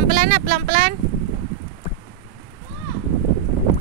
Pelan-pelan lah, pelan-pelan.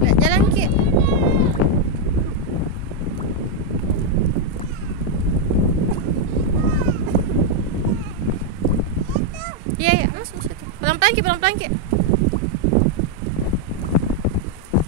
Nak jalan ke? Ya, ya, masuk situ. Pelan-pelan ke, pelan-pelan ke.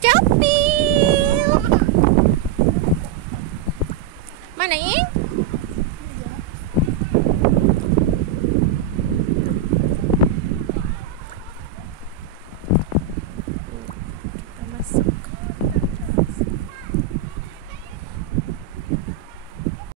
Capil. Mana, Ing?